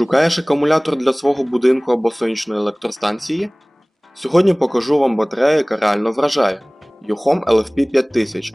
Шукаєш акумулятор для свого будинку або сонячної електростанції? Сьогодні покажу вам батарею, яка реально вражає. Юхом LFP 5000.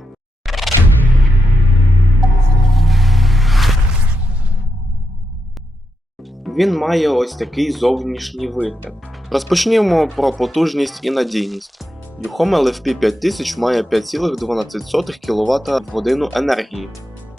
Він має ось такий зовнішній вигляд. Розпочнімо про потужність і надійність. Юхом LFP 5000 має 5,12 кВт в годину енергії.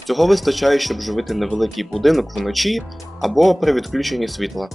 Цього вистачає, щоб живити невеликий будинок вночі або при відключенні світла.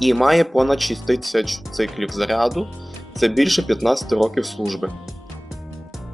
І має понад 6 тисяч циклів заряду, це більше 15 років служби.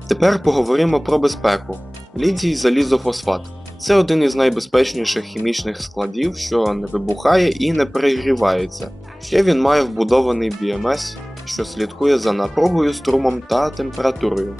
Тепер поговоримо про безпеку. Лідій залізофосфат. Це один із найбезпечніших хімічних складів, що не вибухає і не перегрівається. Ще він має вбудований BMS, що слідкує за напругою, струмом та температурою.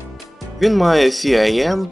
Він має CIM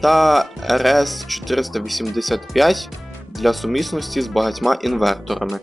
та RS485 для сумісності з багатьма інверторами.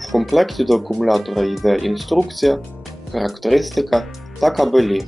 В комплекті до акумулятора йде інструкція, характеристика та кабелі.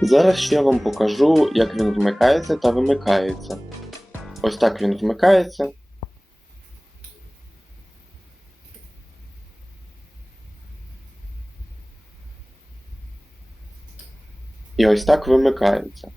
Зараз ще я вам покажу, як він вмикається та вимикається. Ось так він вмикається. І ось так вимикається.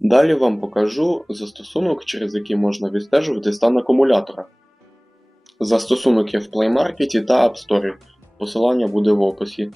Далі вам покажу застосунок, через який можна відстежувати стан акумулятора. Застосунок є в Play Market та App Store. Посилання буде в описі.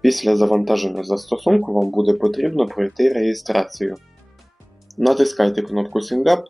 Після завантаження застосунку вам буде потрібно пройти реєстрацію. Натискайте кнопку SyncUp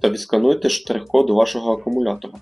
та відскануйте штрих-код вашого акумулятора.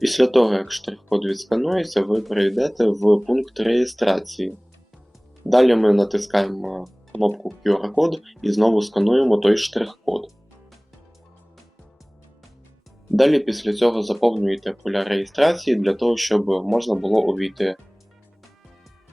Після того, як штрих-код відсканується, ви перейдете в пункт реєстрації. Далі ми натискаємо кнопку QR-код і знову скануємо той штрих-код. Далі після цього заповнюєте поля реєстрації для того, щоб можна було увійти.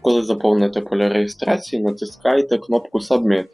Коли заповните поля реєстрації, натискайте кнопку Submit.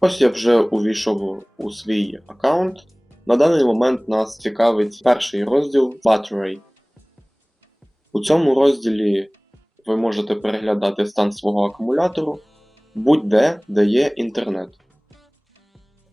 Ось я вже увійшов у свій аккаунт. На даний момент нас цікавить перший розділ Battery. У цьому розділі ви можете переглядати стан свого акумулятору будь-де, де є інтернет.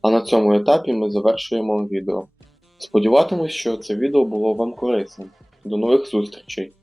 А на цьому етапі ми завершуємо відео. Сподіватимусь, що це відео було вам корисним. До нових зустрічей!